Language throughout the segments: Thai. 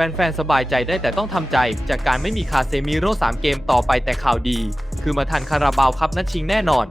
แฟนๆ สบายใจได้แต่ต้องทำใจ จากการไม่มีคาเซมิโร่3เกมต่อไปแต่ข่าวดี คือมาทันคาราบาวครับนัดชิงแน่นอน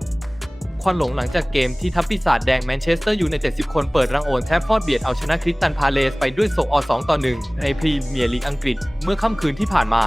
ควันหลงหลังจากเกมที่ทัพปีศาจแดงแมนเชสเตอร์ยูไนเต็ด10คนเปิดรังโอนแทบฟอดเบียดเอาชนะคริสตันพาเลสไปด้วยโซอ2ต่อ 1 ในพรีเมียร์ลีกอังกฤษ เมื่อค่ำคืนที่ผ่านมา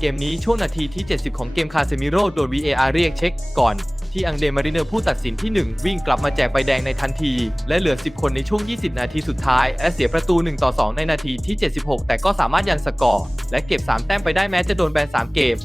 เกมนี้ช่วงนาทีที่ 70 ของเกมคาเซมิโร่โดน VAR เรียกเช็คก่อน ที่อังเดมาริเนอร์ผู้ตัดสินที่ 1 วิ่งกลับมาแจกใบแดงในทันที และเหลือ 10 คนในช่วง 20 นาทีสุดท้าย และเสียประตู 1 ต่อ 2 ในนาทีที่ 76 แต่ก็สามารถยันสกอร์ และเก็บ 3 แต้มไปได้แม้จะโดนแบน 3 เกม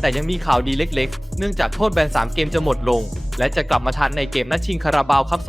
แต่ยังมีข่าวดีเล็กๆ เนื่องจากโทษแบน 3 เกมจะหมดลง และจะกลับมาทันในเกมนัดชิงคาราบาวครับ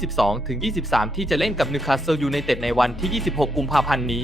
2022ถึง23 ที่จะเล่นกับนิวคาสเซิลยูไนเต็ดในวันที่ 26 กุมภาพันธ์นี้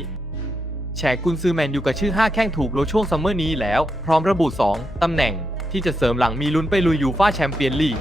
แชกุนซือแมนอยู่กับชื่อ 5 แข้งถูกลช่วงซัมเมอร์นี้แล้ว พร้อมระบุ 2 ตำแหน่ง ที่จะเสริมหลังมีลุ้นไปลุยยูฟ่าแชมเปี้ยนลีก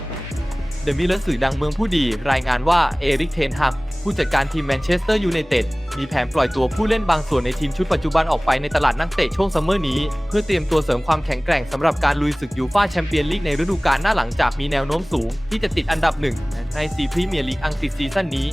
เดมิเลอร์สื่อดังเมืองผู้ดี รายงานว่าเอริกเทนฮักผู้จัดการทีมแมนเชสเตอร์ยูไนเต็ดมีแผนปล่อยตัวผู้เล่นบางส่วนในทีมชุดปัจจุบันออกไปในตลาดนักเตะช่วงซัมเมอร์นี้ เพื่อเตรียมตัวเสริมความแข็งแกร่งสำหรับการลุยศึกยูฟ่าแชมเปี้ยนลีกในฤดูกาลหน้าหลังจากมีแนวโน้มสูง ที่จะติดอันดับหนึ่งในซีพรีเมียร์ลีกอังกฤษซีซั่นนี้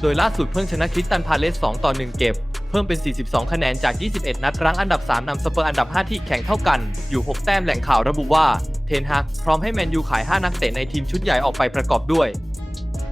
โดยล่าสุดเพิ่งชนะคริสตันพาเลส2ต่อ1เก็บ เพิ่มเป็น 42 คะแนนจาก 21 นัดรั้งอันดับ 3นำสเปอร์อันดับ 5 ที่แข่งเท่ากัน อยู่ 6 แต้มแหล่งข่าวระบุว่า เทนฮักพร้อมให้แมนยูขาย 5 นักเตะในทีมชุดใหญ่ออกไปประกอบด้วย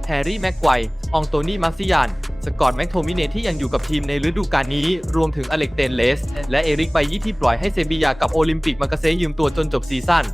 แฮร์รี่แม็กไกวอองโตนี่มาร์ซิยาน สกอตต์แม็กโทมิเนที่ยังอยู่กับทีมในฤดูกาลนี้ รวมถึงอเล็กเตนเลส และเอริกไบยี่ที่ปล่อยให้เซบียากับโอลิมปิกมากาเซยืมตัวจนจบซีซั่น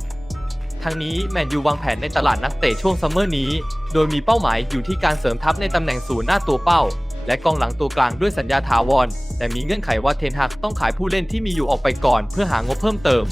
ทั้งนี้แมนยูวางแผนในตลาดนักเตะช่วงซัมเมอร์นี้ โดยมีเป้าหมายอยู่ที่การเสริมทัพในตำแหน่งศูนย์หน้าตัวเป้า และกองหลังตัวกลางด้วยสัญญาถาวร แต่มีเงื่อนไขว่าเทนฮักต้องขายผู้เล่นที่มีอยู่ออกไปก่อนเพื่อหางบเพิ่มเติม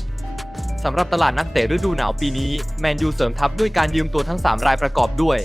สำหรับตลาดนักเตะฤดูหนาวปีนี้แมนยูเสริมทัพด้วยการยืมตัวทั้ง 3 รายประกอบด้วย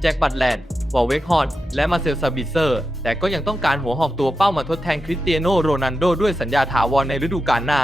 แจ็คบัตแลนด์วอลเวกฮอนและมาเซลซาบิเซอร์ แต่ก็ยังต้องการหัวหอกตัวเป้ามาทดแทนคริสเตียโนโรนัลโดด้วยสัญญาถาวรในฤดูกาลหน้า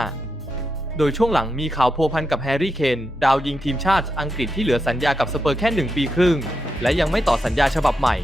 โดยช่วงหลังมีข่าวโพพันกับแฮร์รี่เคนดาวยิงทีมชาติอังกฤษที่เหลือสัญญากับสเปอร์แค่ 1 ปีครึ่ง และยังไม่ต่อสัญญาฉบับใหม่